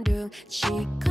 른둥 지금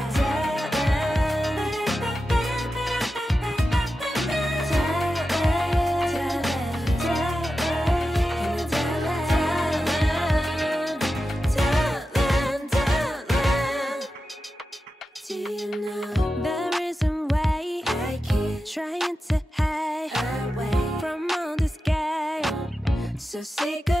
Sick of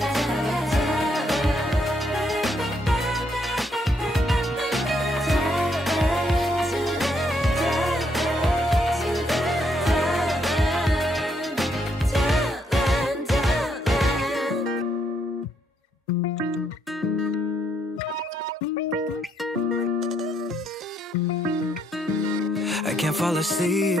I can't fall asleep.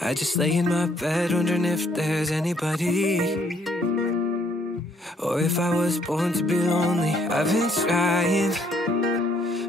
I just lay in my bed wondering if there's anybody. Or if I was born to be lonely. I've been trying,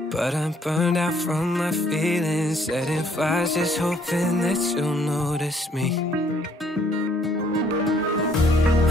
but I'm burned out from my feelings. Setting fires, just hoping that you'll notice me.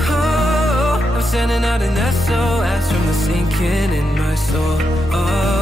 Oh, I'm sending out an SOS from the sinking in my soul. Oh,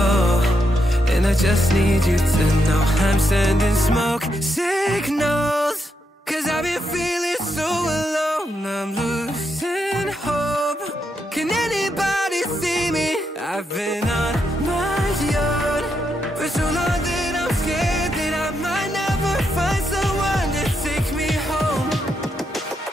I just need you to know I'm sending smoke signals. Cause I've been feeling so alone. I'm losing hope. Can anybody see me? I've been on my own for so long that I'm scared that I might never find someone to take me home.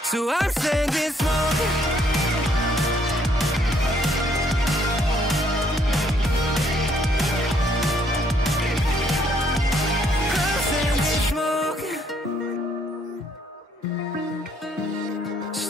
So I'm sending smoke.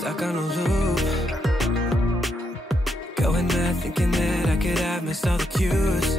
Stuck on a loop. Going mad, thinking that I could have missed all the cues.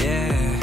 Yeah,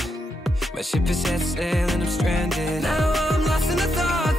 my ship is set sail and I'm stranded. Now I'm lost in the thought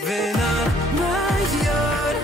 Giving up my yard.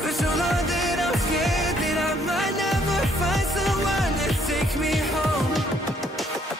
But so long that I'm scared That I might never find someone to take me home.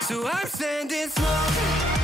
So I'm standing small.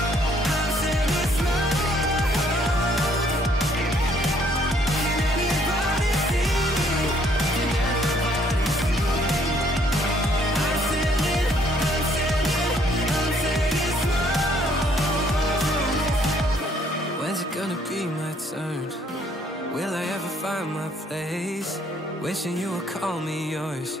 find my place. Wishing you would call me yours,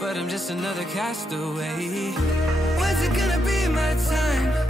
but I'm just another castaway. When's it gonna be my time?